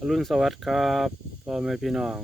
อรุณสวัสดิ์ครับพ่อแม่พี่น้อง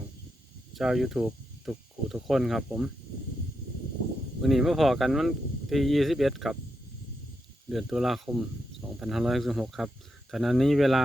ชาว YouTube ทุกคู่ทุกคนครับผมวันนี้มาพอกันวันที่ 21ครับ เดือนตุลาคม 2566 ครับขณะนี้เวลา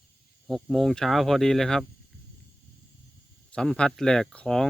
6 โมงเช้าพอดีเลยครับ สัมผัสแหลกของ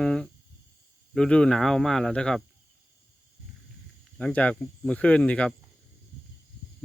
ฤดูหนาวมากแล้วนะครับ หลังจากมือคืนนี่ครับ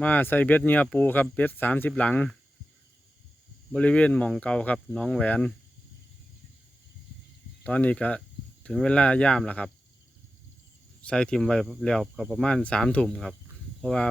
มาใส่เบ็ดเหงียปูครับเบ็ดสามสิบหลัง บริเวณหมองเก่าครับน้องแหวน ตอนนี้ก็ถึงเวลาย่ามแล้วครับ ใส่ทิมไว้แล้วก็ประมาณสามถุ่มครับ เพราะว่า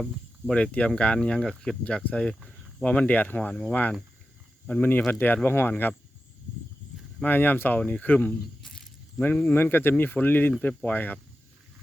บริเตรียมการยังก็คิดอยากใส่ว่ามันแดดห่อนเมื่อวาน มันมันนี้พัดแดดว่าห่อนครับ มาย่ามเสาร์นี่คึมเหมือนเหมือนก็จะมีฝนลินไปปล่อยครับ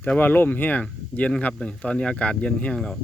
แต่ว่าร่มแห้งเย็นครับนี่ตอนนี้อากาศเย็นแห้งแล้ว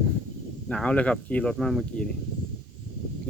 หนาวเลยครับขี่รถมาเมื่อกี้นี่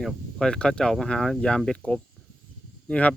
เขาเขาเจ้ามาหายามเบ็ดกบ นี่ครับ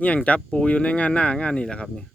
เงี้ยงจับปูอยู่ในงานหน้างานนี่แหละครับเนี่ย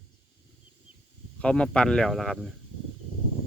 เขามาปั่นแล้วแล้วครับนี่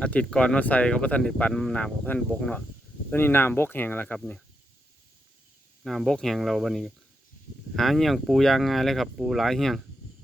อาทิตย์ก่อนมาใส่เขาพระท่านได้ปั่นน้ำของท่านบกเนาะตอนนี้น้ำบกแห้งแล้วครับเนี่ยน้ำบกแห้งเราวันนี้ หาเงี้ยงปูยางไงเลยครับ ปูหลายเงี้ยง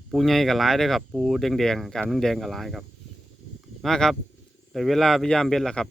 ปูใหญ่กับหลายเลยครับ ปูแดงๆการมันแดงกับหลายครับมาครับได้เวลาไปยามเบ็ดแล้วครับ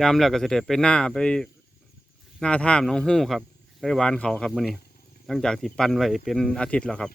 ยามแล้วก็เสด็จไปหน้าไป หน้าท่ามน้องหู้ครับไปหวานเขาครับมื้อนี้หลังจากที่ปั่นไว้เป็นอาทิตย์แล้วครับ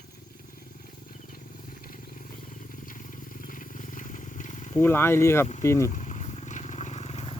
ผู้ร้ายลีครับ ปีนี้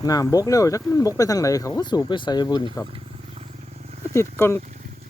น้ำบกเร็วจักมันบกไปทางไหนเขาก็สูบไปใส่บุญครับอาทิตย์ก่อน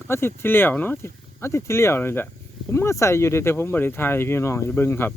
อาทิตย์ที่แล้วเนาะอาทิตย์อาทิตย์ที่แล้วเลยแหละผมก็ใส่อยู่เดะแต่ผมบริไทยพี่น้องอย่บิ่งครับ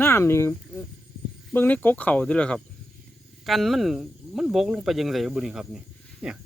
น้ำนี่เบิ่งในกกเขาดิเลยครับ กันมัน มันบกลงไปยังไงบุนี่ครับนี่เนี่ย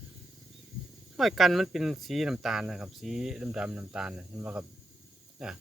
ห้อยกันมันเป็นสีน้ำตาลนะครับ สีดำดำๆน้ำตาลเห็นไหมครับเนี่ย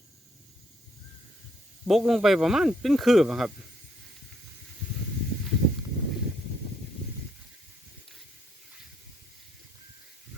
บกลงไปประมาณเป็นคืบครับ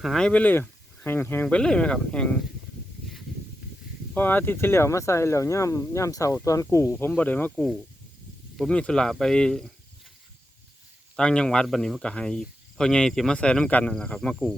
หายไปเลยแห้งแห้งไปเลยไหมครับแห้งเพออาทิตย์ที่แล้วมาใส่แล้วย่ำย่ำเสาตอนกู่ ผมบ่ได้มากู่ ผมมีธุระไป ต่างจังหวัดบัดนี้มันก็ให้พ่อใหญ่ที่มาใส่น้ำกันนั่นแหละครับ มากู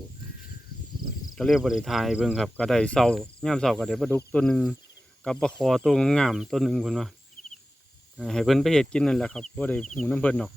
ก็เรียกบริทายเบิ่งครับ ก็ได้เสาย่ำเสาก็ได้ปลาดุกตัวหนึ่งกับปลาคอตัวงามตัวหนึ่งคนว่าให้เพิ่นไปเห็ดกินนั่นแหละครับบ่ได้หมูน้ำเพิ่นหรอก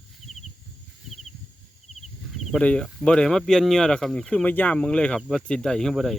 บ่ได้บ่ได้มาเปลี่ยนเหงื่อดอกครับนี่คือมาย่ามมึงเลยครับว่าสิได้หรือบ่ได้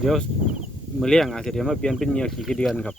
เดี๋ยวมือเลี้ยงอาจจะเดี๋ยวมาเปลี่ยนเป็นเหงื่อขี้กระเดือนครับ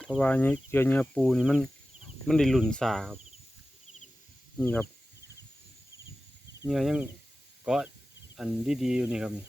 เพราะว่านี่เกลือเหงื่อปูนี่มันมันได้หลุ่นสาครับ นี่ครับเหงื่อยังเกาะอันดีๆอยู่นี่ครับนี่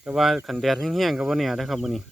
แต่ว่าขันแดดแห้งๆกับว่าเนี่ยนะครับมื้อนี้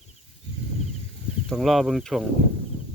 ต้องรอเบิ่งช่วง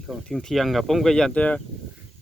ช่วงเที่ยงครับผมก็ยันแต่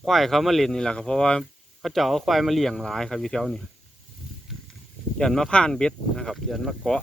ควายเขามาเล่นนี่แหละครับเพราะว่าเขาจะเอาควายมาเลี้ยงหลายครับอยู่แถวนี้ยันมาผ่านเบ็ดนะครับยันมาเกาะ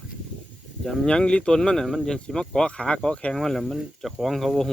ยันยังลีตนมันน่ะมันยังสิมาเกาะขาเกาะแข้งมันแหละมันจะคล้องเขาโอ้โห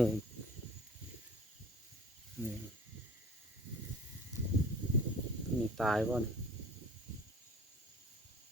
นี่ตายป่ะนี่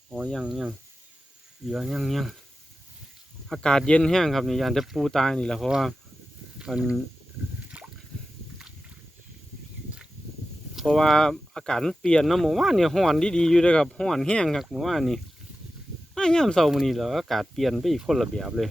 อ๋อยังยังเหยื่อยังยังอากาศเย็นแห้งครับนี่ยันจะปูตายนี่แหละเพราะว่ามันเพราะว่าอากาศมันเปลี่ยนนะหมู่ว่านเนี่ยห้อนดีๆอยู่เลยครับห้อนแห้งครับหมู่ว่านนี่อ้ายามเช้ามื้อนี้แล้วอากาศเปลี่ยนไปอีกคนละแบบเลย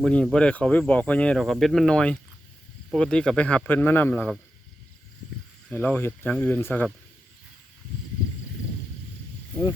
มื้อนี้บ่ได้เขาไปบอกพ่อใหญ่ดอกครับเบ็ดมันน้อย ปกติก็ไปหับเพิ่นมานำล่ะครับ ให้เราเฮ็ดอย่างอื่นซะครับอู้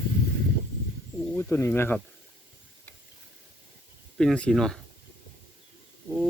อู้ตัวนี้ไหมครับ เป็นสีเนาะโอ้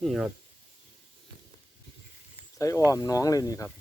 นี่ครับใส่อ้อมน้องเลยนี่ครับ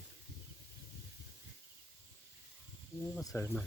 โอ้ใส่มา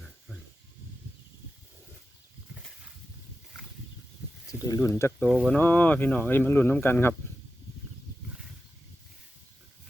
สิได้รุ่นจักโตวะเนาะพี่น้องเอ้มันรุ่นน้ำกันครับ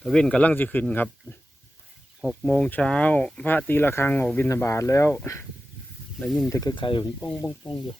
ตะเว้นกำลังสิขึ้นครับหกโมงเช้าพระตีระฆังออกบิณฑบาตแล้วได้ยินแต่ไกลๆผมป้องป้องป้องอยู่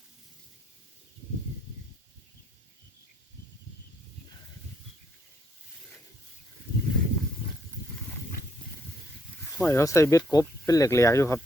ห้อยเขาใส่เบ็ดกบเป็นเหล็กๆอยู่ครับ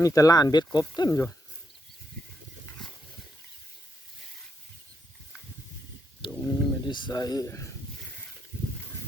มีแต่ล้านเบ็ดกบเต็มอยู่ตรงนี้ไม่ได้ใส่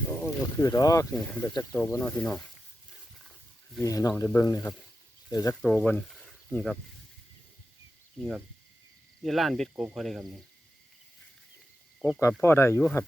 โอ้ก็คือดอกนี่เดี๋ยวจักโตบนนอพี่น้องนี่ให้น้องได้เบิ้งนี่ครับเดี๋ยวจักโตบนนี่ครับนี่ครับนี่ล้านเบ็ดกบเขาได้ครับนี่กบกับพ่อได้อยู่ครับ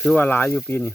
คือว่าหลายอยู่ปีนี้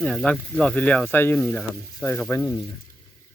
เนี่ยรอบรอบที่แล้วใส่อยู่นี่แหละครับ ใส่เข้าไปนี่นี่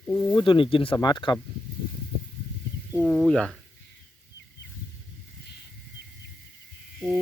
อู้ตัวนี้กินสมาร์ทครับอู้อย่าอู้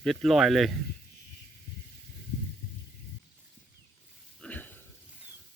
เป็ดลอยเลย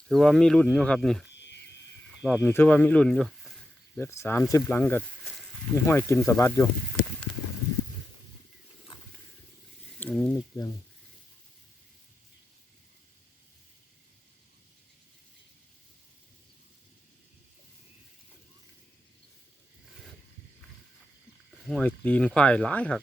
ถือว่ามีรุ่นอยู่ครับนี่รอบนี้ถือว่ามีรุ่นอยู่เบ็ดสามสิบหลังกับมีห้อยกินสะบัดอยู่อันนี้ไม่เกี่ยง ยตีนควายหลายครับ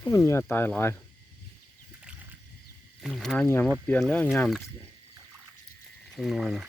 โอ้ยเงียตายหลาย หาเงียมาเปลี่ยนแล้วยามจังหน่อยนะ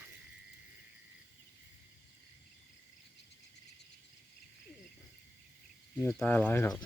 เงียตายหลายครับ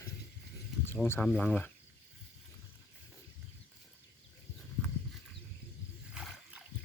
สองสามหลังละอ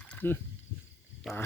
ืม ปลา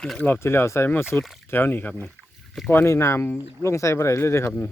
เนี่ยรอบที่แล้วใส่มาสุดแถวนี้ครับนี่แต่ก่อนนี่น้ำลงใส่บ่ได้เลยเด้ครับนี่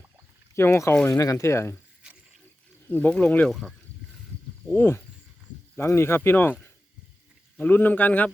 เกี่ยวของเขานี่ในกันเท่นี่มันบกลงเร็วครับโอ้หลังนี้ครับพี่น้อง มาลุ้นน้ำกันครับ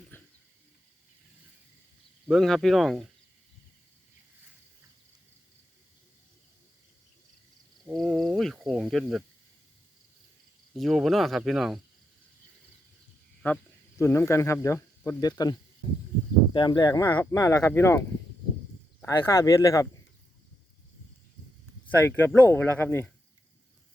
เบิ้งครับพี่น้อง โอ้ยโค้งจนแบบอยู่บนนอครับพี่น้อง รับตุนน้ำกันครับเดี๋ยวกดเบ็ดกันแต้มแรกมากครับ มาแล้วครับพี่น้อง ตายค่าเบ็ดเลยครับ ใส่เกือบโลแล้วครับนี่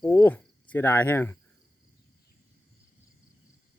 โอ้เสียดายแห้ง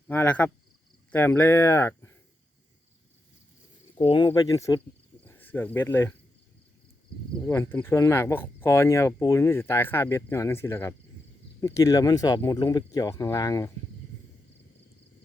มาแล้วครับ แต้มแรก โกงลงไปจนสุด เสือกเบ็ดเลยส่วนตำเพื่อนมากว่าคอเนียปูนมันจะตายค่าเบ็ดย้อนนั่นสิแหละครับ มันกินแล้วมันสอบหมุดลงไปเกี่ยวข้างล่างหรอ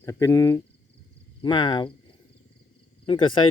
กแต่เป็นมามันก็ใส่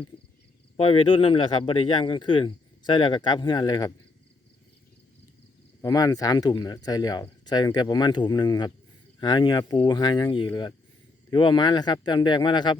ปล่อยไว้ดุนนั่นแหละครับบริย่ามกลางคืนใส่แล้วก็กลับเฮือนเลยครับ ประมาณสามถุ่มนะใส่แล้วใส่ตั้งแต่ประมาณถุ่มหนึ่งครับ หาเงือปูหายังอีกเลยถือว่ามาแล้วครับเต็มแดงมาแล้วครับ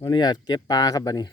อนุญาตเก็บปลาครับบัดนี้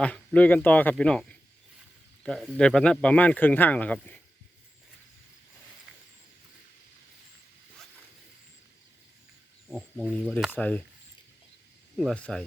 อะลุยกันต่อครับพี่น้องก็เดี๋ยวประมาณประมาณครึ่งทางแล้วครับ อ้มองนี้ว่าได้ใส่ว่าใส่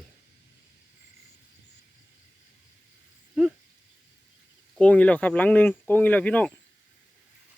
โกงอีกแล้วครับหลังหนึ่งโกงอีกแล้วพี่น้อง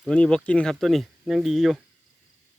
ตัวนี้บอกกินครับตัวนี้ยังดีอยู่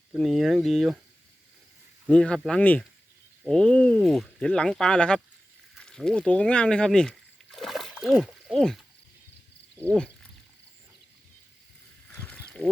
ตัวนี้ยังดีอยู่ นี่ครับหลังนี่โอ้เห็นหลังปลาแล้วครับโอ้ตัวงามๆเลยครับนี่โอ้โอ้โอ้โอ้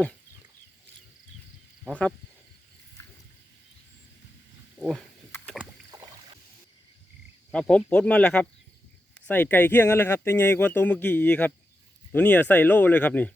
เอาครับ ครับผมปลดมาแล้วครับ ใส่ไก่เคี่ยงกันเลยครับแต่ใหญ่กว่าตัวเมื่อกี้อีกครับ ตัวนี้ใส่โล่เลยครับนี่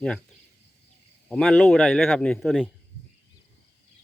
เนี่ยประมาณโล่ได้เลยครับนี่ตัวนี้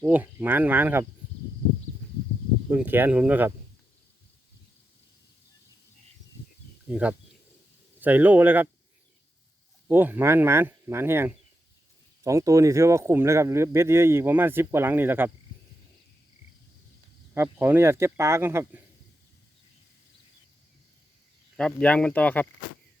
โอ้หมานหมานครับเบิ่งแขนผมนะครับนี่ครับ ใส่โล่เลยครับ โอ้หมานหมานหมานแห้งสองตัวนี่ถือว่าคุ้มเลยครับเลือเบ็ดเยอะอีกประมาณสิบกว่าหลังนี่แหละครับ ครับขออนุญาตเก็บปลาก่อนครับ ครับยางกันต่อครับ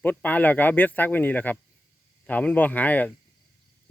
ปลดปลาแล้วก็เอาเบ็ดซักไว้นี่แหละครับถามมันบ่หายอะ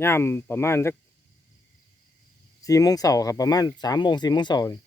ย่ามประมาณสักสี่โมงเสาร์ครับ ประมาณสามโมงสี่โมงเสาร์นี่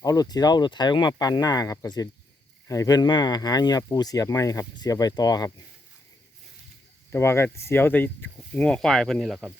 เอารถที่เรารถไถออกมาปั่นหน้าครับก็สิให้เพื่อนมาหาเงียปูเสียบไม้ครับ เสียบใบตอครับ แต่ว่าก็เสียวแต่งัวควายเพื่อนนี่แหละครับ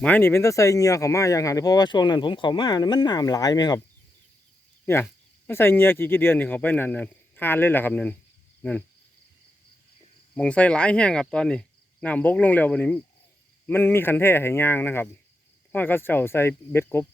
ไม้นี่เป็นตะไซเงียเขามาอย่างหาเพราะว่าช่วงนั้นผมเขามานะมันน้ำหลายไหมครับ เนี่ยมันใส่เงียกี่กี่เดือนนี่เขาไปนั่นน่ะพานเลยแหละครับนั่นนั่นมองใส่หลายแห้งครับตอนนี้น้ำบกลงแล้ววันนี้ มันมีคันแท่ห้ย่างนะครับเพราะก็เจ้าใส่เบ็ดกบ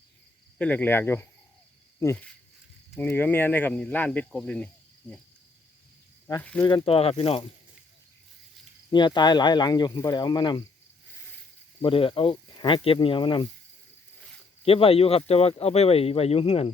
เป็นแหลกๆอยู่นี่ตรงนี้ก็แม่นได้ครับนี่ล้านเบ็ดกบเลยนี่นี่ไปลุยกันต่อครับพี่น้องเนี่ยตายหลายหลังอยู่บ่ได้เอามานำบ่ได้เอาหาเก็บเนี่ยมานำเก็บไว้อยู่ครับ แต่ว่าเอาไปไว้ไว้อยู่เฮือน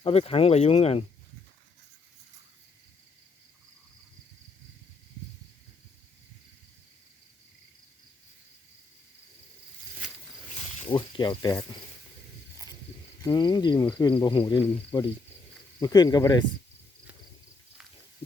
เอาไปขังไว้ยู่เฮือนโอ้ยแก้วแตกอืมดีเมื่อคืนบ่หูเด้นบ่ดีเมื่อคืนก็บ่ได้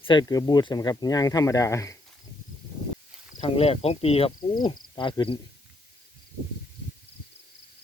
ใส่เกลือบูดสำครับย่างธรรมดาครั้งแรกของปีครับอู้ตาขึ้น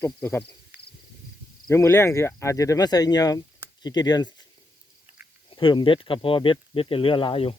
จบเลยครับเดี๋ยวมือแรงสิอาจจะได้มาใส่เงื่อ ขี้เกียจเดือนเพิ่มเบ็ดครับพราะว่าเบ็ดเบ็ดจะเรือลาอยู่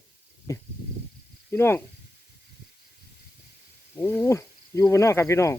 พี่น้องโอ้อยู่บนนอกครับพี่น้อง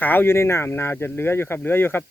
ขาวๆอยู่ในน้ำนาจะเลืออยู่ครับเลืออยู่ครับ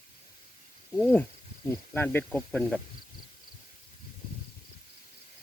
อู้นี่ร้านเบ็ดกบเพิ่นครับ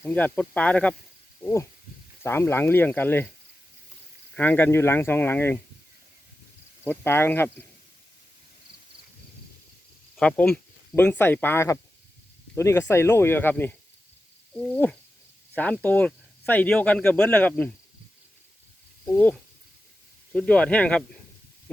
ผมอยากปลดปลานะครับอู้สามหลังเลี่ยงกันเลยห่างกันอยู่หลังสองหลังเองปลดปลากันครับ ครับผม เบิ้งใส่ปลาครับ ตัวนี้ก็ใส่โล่อยู่ครับนี่อู้สามตัวใส่เดียวกันกับเบิ้เลยครับอู้สุดยอดแห้งครับ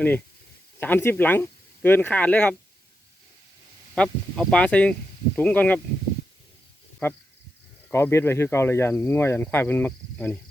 นี่สามสิบหลังเกินขาดเลยครับ ครับเอาปลาใส่ถุงก่อนครับ ครับกอเบ็ดไว้คือเกาเลยยันง่วยยันควายเป็นมักอันนี้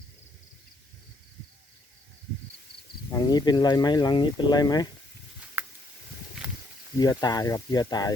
หลังนี้เป็นไรไหมหลังนี้เป็นไรไหมเหยื่อตายครับเหยื่อตาย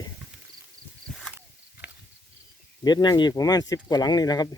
เบ็ดยังอีกประมาณสิบกว่าหลังนี่นะครับ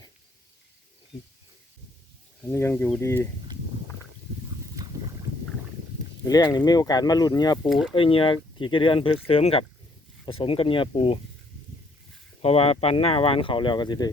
อันนี้ยังอยู่ดีเรื่องนี้มีโอกาสมาหลุ่นเนื้อปู เอ้ยเนื้อขี่กระเดือนเพื่เสริมกับ ผสมกับเนื้อปู เพราะว่าปันหน้าวานเขาแล้วก็สิได้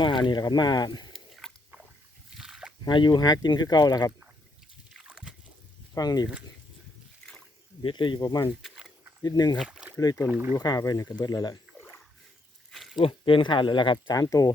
มานี่แหละครับมาหาอยู่หากินคือเก่าแล้วครับ ฟังนี่เบ็ดเลยอยู่ประมาณนิดนึงครับ เลยต้นยูค่าไปเนี่ยกระเบิดแล้วแหละ โอ้เกินขาดเลยละครับสามตัว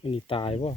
อันนี้ตายป่ะ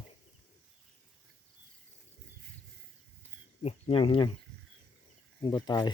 ยังยังมันบ่ตาย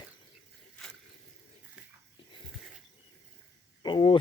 โอ้ย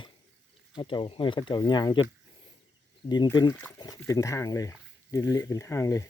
เขาเจ้าห้อยเขาเจ้ายางจนดินเป็นเป็นทางเลย ดินเละเป็นทางเลย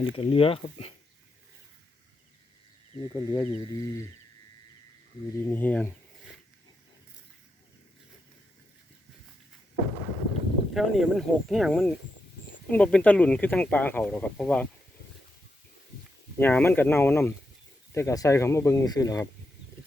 อันนี้ก็เหลือครับอันนี้ก็เหลืออยู่ดีอยู่ดีมีเฮียงแถวนี้มันหกแห้งมัน มันบ่เป็นตะหลุนคือทางปลาเขาหรอกครับ เพราะว่าหญ้ามันก็เน่านํแต่ก็ใส่เขามาเบิ่งซื่อหล้วครับ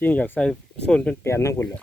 จริงอยากใส่โซนเป็นแปลนทั้งหมดแหละ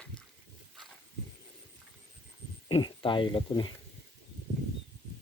ตายแล้วตัวนี้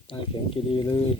ตายแข็งกีดีเลย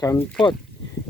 คำพอด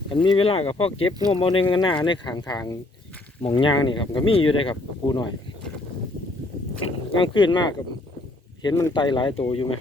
อันมีเวลากับพ่อเก็บงวมเอาในหน้าในขางทางๆหมองยางนี่ครับก็มีอยู่ได้ครับปูหน่อยกลางคืนมากครับ เห็นมันไตหลายตัวอยู่ไหม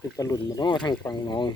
ติดกระหลุนมาเนาะทางฝั่งน้อง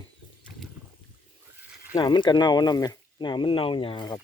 หน้ามันกันเน่านำไหมหน้ามันเน่าหยาครับ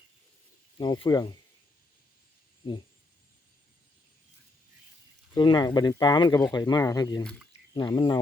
เน่าเฟืองนี่ส่วนมากบัดนปลามันก็บ่ค่อยมากทั้งกินหน้ามันเน่า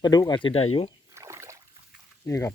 ปลาดุกอาจจะได้อยู่ นี่ครับ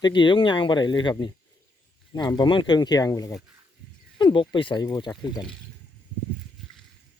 ตะกี้ต้องยางบ่ได้เลยครับนี่น้ำประมาณเครื่องเคียงอยู่แล้วครับ มันบกไปใส่โบจักคือกัน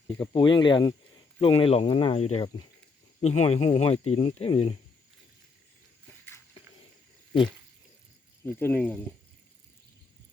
นี่กระปูยังเรียนลงในหลองหน้าอยู่เด้ครับมีห้อยหูห้อยตีนเต็มอยู่นี่นี่ตัวหนึ่งแบบนี้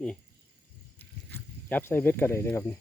นี่จับใส่เบ็ดก็ไดเลยครับนี่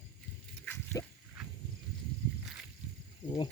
โอ้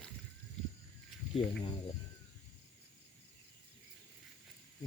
เกี่ยวงาเลย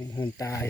มันหันตาย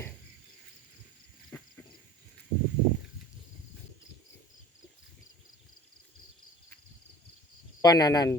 วันนั้นนั้น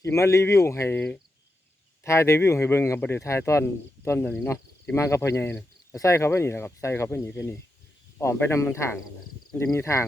ที่มารีวิวให้ถ่ายรีวิวให้เบิ่งครับบ่ได้ถ่ายตอนตอนนั้นนี้เนาะที่มากับพ่อใหญ่น่ะใส่เขาไปนี่แหละครับใส่เขาไปนี่ไปนี่อ้อมไปนำมันทางนั่นแหละมันจะมีทาง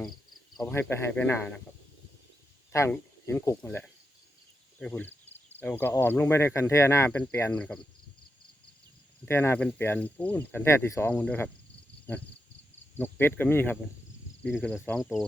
เขาให้ไปให้ไปหน้านะครับ ทางหินคุกนั่นแหละไปพุ่นแล้วก็อ้อมลงไปในคันแท่หน้าเป็นแปลนเหมือนครับ แท่นาเป็นแปลนปูนคันแท่ที่สองมันด้วยครับนะนกเป็ดก็มีครับ บินขึ้นละสองตัว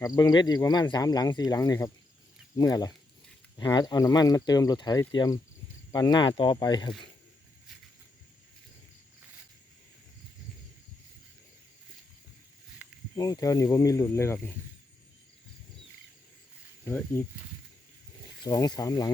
ครับเบิ้งเบ็ดอีกประมาณสามหลังสี่หลังนี่ครับ เมื่อล่ะหาเอาน้ำมันมาเติมรถไถเตรียมปันหน้าต่อไปครับโอ้แถวนี้ว่ามีหลุดเลยครับเหลืออีกสองสามหลัง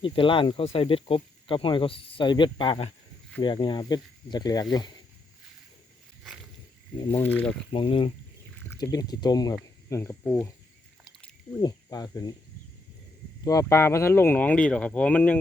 นี่แต่ล้านเขาใส่เบ็ดกบ กับห้อยเขาใส่เบ็ดปลาแหลกเนี่ยเบ็ดแหลกๆอยู่นี่มองนี้แล้วมองนึงจะเป็นกี่ตมครับนั่นกับปูอู้ปลาขึ้นตัวปลามันทันลงหนองดีหรอกครับเพราะมันยัง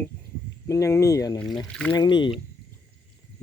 มันยังมีอันนั้นไหมมันยังมี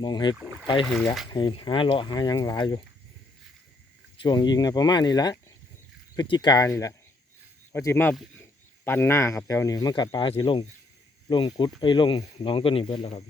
มองให้ไปให้ยะให้หาเลาะหายังหลายอยู่ ช่วงยิงนะประมาณนี้แหละพฤศจิกานี่แหละเขาจะมาปันหน้าครับแถวนี้มันกับปลาสิลง ลงกุดไอ้ลงน้องตัวนี้เบิดแล้วครับ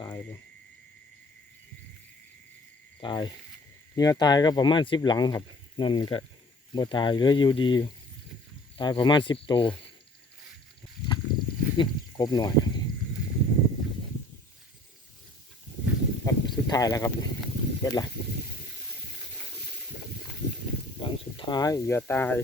ตายไปตายเนื้อตายก็ประมาณสิบหลังครับ นั่นก็บ่ตายเหลืออยู่ดี ตายประมาณสิบโตวกบหน่อย ครับสุดท้ายแล้วครับเบิดละหลังสุด ท้ายเหยื่อตาย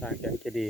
ตายแกงเจดี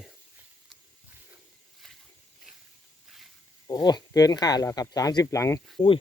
โอ้เกินขาดแล้วครับสามสิบหลัง อุ้ย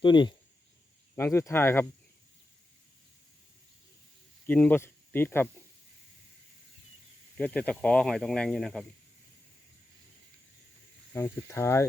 ตัวนี้ หลังสุดท้ายครับ กินบสติดครับเกิดแต่ตะขอหอยตรงแรงอยู่นะครับ หลังสุดท้าย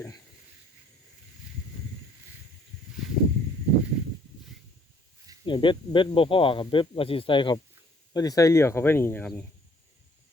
เนี่ยเบ็ดเบ็ดบ่พอครับเบ็ดว่าสิใส่ครับว่าสิใส่เหลี่ยวเขาไปนี่นะครับนี่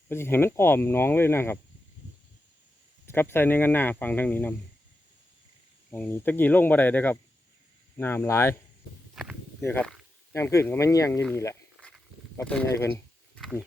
ว่าสิให้มันอ้อมน้องเลยนะครับกับใส่ในกันหน้าฝั่งทางนี้นำตรงนี้ตะกี้ลงบ่ได้เด้ครับน้ำหลายนี่ครับน้ำขึ้นก็มาเงี่ยงอยู่นี่แหละก็เป็นไงเพิ่นนี่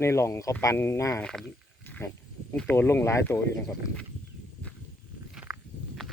ในหล่องเขาปันหน้านครับนั่นมันโตลงหลายโตอยู่นะครับ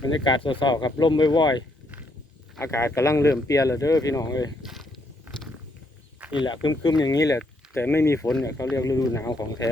บรรยากาศเศร้าๆครับลมว่อยๆ อากาศกำลังเริ่มเปลี่ยนแล้วเด้อพี่น้องเอ้ยนี่แหละคึมๆอย่างนี้แหละ แต่ไม่มีฝนเนี่ยเขาเรียกฤดูหนาวของแท้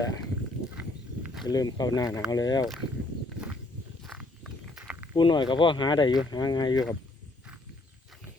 จะเริ่มเข้าหน้าหนาวแล้วปูหน่อยก็พอหาได้อยู่หาง่ายอยู่ครับ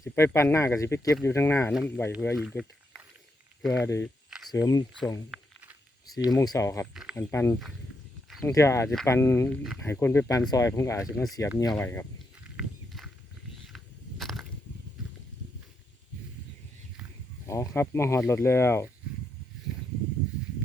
สิไปปั้นหน้ากับสิไปเก็บอยู่ทั้งหน้าน้ำไหวเพื่ออยู่ก็เพื่อได้เสริมส่งสี่โมงเสาร์ครับปันปันบางทีอาจจะปันให้คนไปปันซอยผมก็อาจจะมาเสียบเนี่ยไว้ครับ อ๋อครับ มาหอดรถแล้ว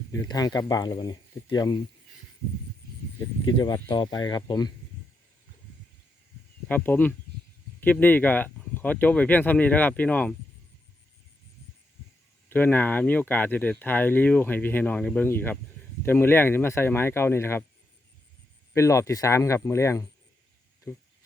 เดินทางกลับบ้านแล้ววันนี้ไปเตรียมเฮ็ดกิจวัตรต่อไปครับผม ครับผม คลิปนี้ก็ขอจบไปเพียงเท่านี้นะครับพี่น้องเทื่อหนามีโอกาสจะได้ถ่ายรีวิวให้พี่ให้น้องในเบิ้งอีกครับ แต่มือแรงจะมาใส่ไม้เก่านี่นะครับ เป็นรอบที่สามครับมือแรง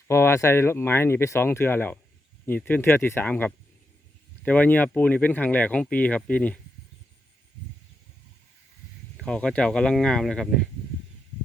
พราะว่าใส่ไม้นี่ไปสองเทือแล้ว นี่เทื่อเทือที่สามครับ แต่ว่าเหยื่อปูนี่เป็นครั้งแรกของปีครับ ปีนี้เขาก็เจ้ากำลังงามเลยครับเนี่ย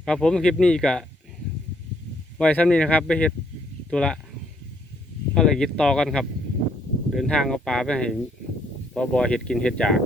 ครับผมคลิปนี้ก็ไว้ซ้ำนี้นะครับ ไปเห็ดตัวละภารกิจต่อกันครับ เดินทางเอาปลาไปให้พอบอเห็ดกินเห็ดจาก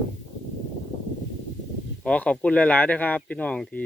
ขอขอบคุณหลายๆด้วยครับ พี่น้องที่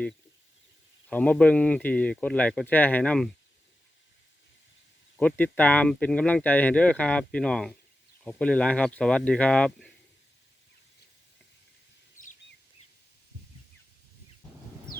เขามาเบิงที่กดไลค์กดแชร์ให้นำกดติดตามเป็นกำลังใจให้เด้อครับ พี่น้อง อบคุณหลายครับ สวัสดีครับ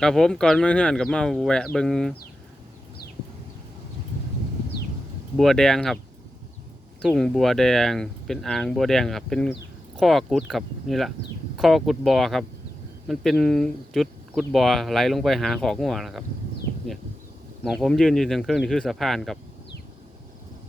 ครับผมก่อนมาเฮือนกับมาแวะเบิงบัวแดงครับ ทุ่งบัวแดงเป็นอ่างบัวแดงครับ เป็นข้อกุดครับนี่แหละข้อกุดบอครับ มันเป็นจุดกุดบอไหลลงไปหาขอกงัวนะครับ เนี่ยมองผมยืนอยู่ทางเครื่องนี่คือสะพานครับ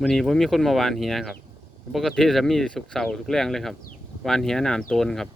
มื่อนี้ผมมีคนมาวานเหียครับ ปกติจะมีสุกเสาร์ทุกแรงเลยครับวานเหียน้ำตนครับ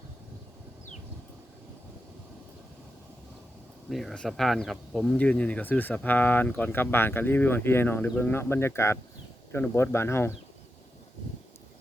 นี่ก็สะพานครับ ผมยืนอยู่นี่ก็ซื้อสะพานก่อนกลับบ้านก็รีวิวให้พี่ให้น้องได้เบิ่งเนาะบรรยากาศชนบทบ้านเฮา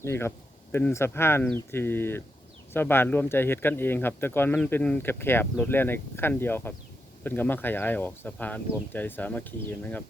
นี่ครับเป็นสะพานที่ชาวบ้านรวมใจเฮ็ดกันเองครับ แต่ก่อนมันเป็นแคบๆรถแล่นในขั้นเดียวครับเพิ่นก็มาขยายออกสะพานรวมใจสามัคคีนะครับ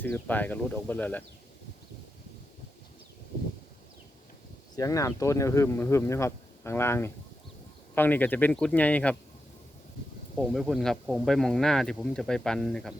ซื้อป้ายก็รถออกเบิดแล้วแหละ สียงน้ำต้นเนี่ยหึมหึมอยู่ครับข้างล่างนี่ฝั่งนี้ก็จะเป็นกุดใหญ่ครับโผงไปพุ่นครับโผงไปมองหน้าที่ผมจะไปปันนะครับ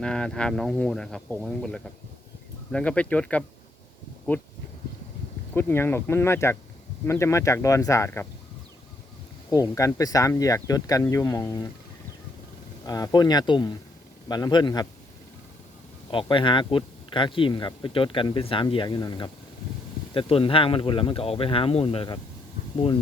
หน้าทามน้องฮูนะครับโผงไปข้างบนเลยครับ แล้วก็ไปจดกับกุดกุดยังหนอกมันมาจากมันจะมาจากดอนศาสตร์ครับโค้งกันไปสามแยกจดกันอยู่มองอ่าพ่นยาตุ่มบันลำเพิ่นครับ ออกไปหากุดค้าขีมครับ ไปจดกันเป็นสามแยกอยู่นั่นครับ แต่ต้นทางมันพุ่นล้วมันก็ออกไปหามูลเลยครับ มูล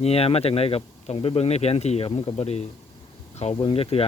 เงียมาจากไหนกับต้องไปเบิ้งในแผนที่ครับมันก็บ่ได้เขาเบิ้งจักเทือ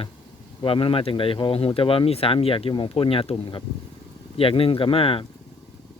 ว่ามันมาจากไหนพอหูแต่ว่ามีสามแยกอยู่หมองพ่นยาตุ่มครับแยกหนึ่งก็มา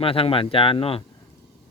มาทางบ้านจานเนาะ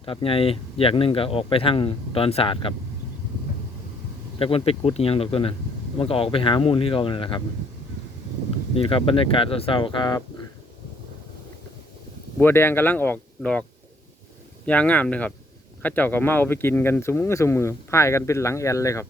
ทับใหญ่แยกหนึ่งก็ออกไปทางดอนศาสตร์ครับจากมันไปกุดยังดอกตัวนั้น มันก็ออกไปหามูลที่เขานั่นแหละครับ นี่ครับบรรยากาศเศร้าๆครับ บัวแดงกำลังออกดอก ยางงามเลยครับเข้าเจ้าก็มาเอาไปกินกันสมือสมือพายกันเป็นหลังแอนเลยครับ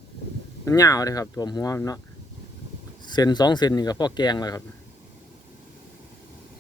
มันยาวเลยครับถ่วหัวเนาะเซนสองเซนนี่ก็พ่อแกงเลยครับ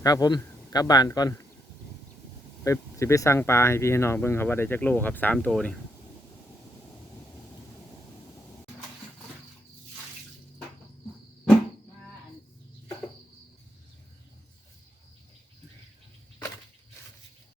ครับผมกลับบ้านก่อน ไปสิไปสั่งปลาให้พี่ให้น้องเบิ่งครับว่าได้จักโลครับสามตัวนี่